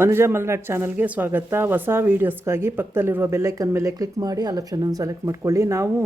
ವನಜಾ ಮಲ್ನಾಡ್ ಚಾನಲ್ಗೆ ಸ್ವಾಗತ. ಹೊಸ ವೀಡಿಯೋಸ್ಗಾಗಿ ಪಕ್ಕದಲ್ಲಿರುವ ಬೆಲ್ಲೈಕನ್ ಮೇಲೆ ಕ್ಲಿಕ್ ಮಾಡಿ, ಆಲ್ ಆಪ್ಷನನ್ನು ಸೆಲೆಕ್ಟ್ ಮಾಡ್ಕೊಳ್ಳಿ. ನಾವು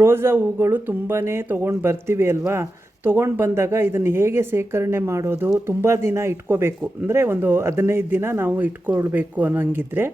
ರೋಸಾ ಹೂಗಳು ತುಂಬಾ ತೊಗೊಂಡು ಬರ್ತೀವಿ ಅಲ್ವಾ? ತೊಗೊಂಡು ಬಂದಾಗ ಇದನ್ನು ಹೇಗೆ ಶೇಖರಣೆ ಮಾಡೋದು, ತುಂಬ ದಿನ ಇಟ್ಕೋಬೇಕು, ಅಂದರೆ ಒಂದು ಹದಿನೈದು ದಿನ ನಾವು ಇಟ್ಕೊಳ್ಬೇಕು ಅನ್ನೋಂಗಿದ್ರೆ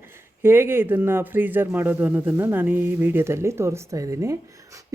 ಹೇಗೆ ಇದನ್ನು ಫ್ರೀಜರ್ ಮಾಡೋದು ಅನ್ನೋದನ್ನು ನಾನು ಈ ವಿಡಿಯೋದಲ್ಲಿ ತೋರಿಸ್ತಾ ಇದ್ದೀನಿ.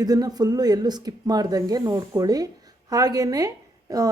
ಇದನ್ನು ಫುಲ್ಲು ಎಲ್ಲೂ ಸ್ಕಿಪ್ ಮಾಡ್ದಂಗೆ ನೋಡ್ಕೊಳ್ಳಿ. ಹಾಗೆಯೇ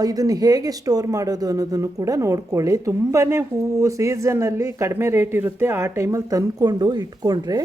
ಇದನ್ನು ಹೇಗೆ ಸ್ಟೋರ್ ಮಾಡೋದು ಅನ್ನೋದನ್ನು ಕೂಡ ನೋಡ್ಕೊಳ್ಳಿ. ತುಂಬಾ ಹೂವು ಸೀಸನಲ್ಲಿ ಕಡಿಮೆ ರೇಟ್ ಇರುತ್ತೆ. ಆ ಟೈಮಲ್ಲಿ ತಂದ್ಕೊಂಡು ಇಟ್ಕೊಂಡ್ರೆ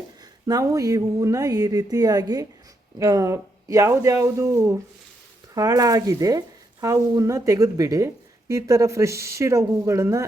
ನಾವು ಈ ಹೂವನ್ನ ಈ ರೀತಿಯಾಗಿ ಯಾವುದ್ಯಾವುದು ಹಾಳಾಗಿದೆ ಆ ಹೂವನ್ನ ತೆಗೆದುಬಿಡಿ. ಈ ಥರ ಫ್ರೆಶ್ ಇರೋ ಹೂಗಳನ್ನು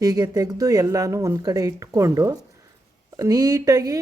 ಹೀಗೆ ತೆಗೆದು ಎಲ್ಲನೂ ಒಂದು ಕಡೆ ಇಟ್ಕೊಂಡು, ನೀಟಾಗಿ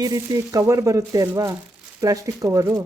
ಈ ರೀತಿ ಕವರ್ ಬರುತ್ತೆ ಅಲ್ವಾ? ಪ್ಲಾಸ್ಟಿಕ್ ಕವರು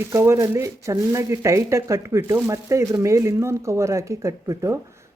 ಈ ಕವರಲ್ಲಿ ಚೆನ್ನಾಗಿ ಟೈಟಾಗಿ ಕಟ್ಬಿಟ್ಟು ಮತ್ತೆ ಇದ್ರ ಮೇಲೆ ಇನ್ನೊಂದು ಕವರ್ ಹಾಕಿ ಕಟ್ಬಿಟ್ಟು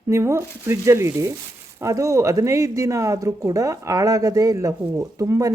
ನೀವು ಫ್ರಿಜ್ಜಲ್ಲಿ ಇಡಿ. ಅದು ಹದಿನೈದು ದಿನ ಆದರೂ ಕೂಡ ಹಾಳಾಗೋದೇ ಇಲ್ಲ ಹೂವು. ತುಂಬಾ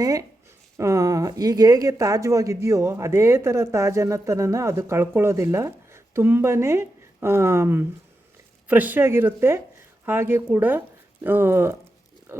ಈಗ ಹೇಗೆ ತಾಜವಾಗಿದೆಯೋ ಅದೇ ಥರ ತಾಜನತನನ ಅದು ಕಳ್ಕೊಳ್ಳೋದಿಲ್ಲ. ತುಂಬಾ ಫ್ರೆಶ್ ಆಗಿರುತ್ತೆ. ಹಾಗೆ ಕೂಡ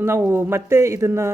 ನಾವು ಮತ್ತೆ ಇದನ್ನು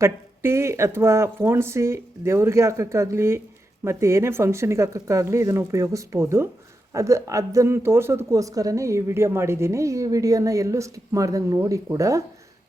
ಕಟ್ಟಿ ಅಥವಾ ಫೋಣಿಸಿ ದೇವ್ರಿಗೆ ಹಾಕೋಕ್ಕಾಗಲಿ ಮತ್ತು ಏನೇ ಫಂಕ್ಷನಿಗೆ ಹಾಕೋಕ್ಕಾಗಲಿ ಇದನ್ನು ಉಪಯೋಗಿಸ್ಬೋದು. ಅದು, ಅದನ್ನು ತೋರಿಸೋದಕ್ಕೋಸ್ಕರನೇ ಈ ವಿಡಿಯೋ ಮಾಡಿದ್ದೀನಿ. ಈ ವಿಡಿಯೋನ ಎಲ್ಲೂ ಸ್ಕಿಪ್ ಮಾಡ್ದಂಗೆ ನೋಡಿ ಕೂಡ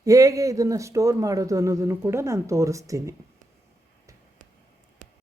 ಹೇಗೆ ಇದನ್ನು ಸ್ಟೋರ್ ಮಾಡೋದು ಅನ್ನೋದನ್ನು ಕೂಡ ನಾನು ತೋರಿಸ್ತೀನಿ.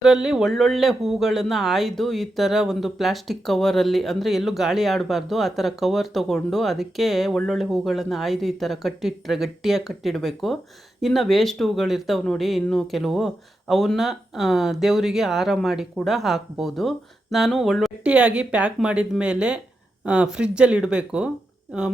ಇದರಲ್ಲಿ ಒಳ್ಳೊಳ್ಳೆ ಹೂಗಳನ್ನು ಆಯ್ದು ಈ ಥರ ಒಂದು ಪ್ಲಾಸ್ಟಿಕ್ ಕವರಲ್ಲಿ ಅಂದರೆ ಎಲ್ಲೂ ಗಾಳಿ ಆಡಬಾರ್ದು, ಆ ಥರ ಕವರ್ ತೊಗೊಂಡು ಅದಕ್ಕೆ ಒಳ್ಳೊಳ್ಳೆ ಹೂಗಳನ್ನು ಆಯ್ದು ಈ ಥರ ಕಟ್ಟಿಟ್ರೆ, ಗಟ್ಟಿಯಾಗಿ ಕಟ್ಟಿಡಬೇಕು. ಇನ್ನು ವೇಸ್ಟ್ ಹೂಗಳಿರ್ತಾವೆ ನೋಡಿ ಇನ್ನೂ ಕೆಲವು. ಅವನ್ನ ದೇವರಿಗೆ ಹಾರ ಮಾಡಿ ಕೂಡ ಹಾಕ್ಬೋದು. ನಾನು ಒಳ್ಳೆ ಗಟ್ಟಿಯಾಗಿ ಪ್ಯಾಕ್ ಮಾಡಿದ ಮೇಲೆ ಫ್ರಿಜ್ಜಲ್ಲಿ ಇಡಬೇಕು.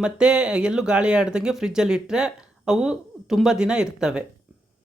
ಮತ್ತು ಎಲ್ಲೂ ಗಾಳಿ ಆಡ್ದಂಗೆ ಫ್ರಿಜ್ಜಲ್ಲಿ ಇಟ್ಟರೆ ಅವು ತುಂಬ ದಿನ ಇರ್ತವೆ.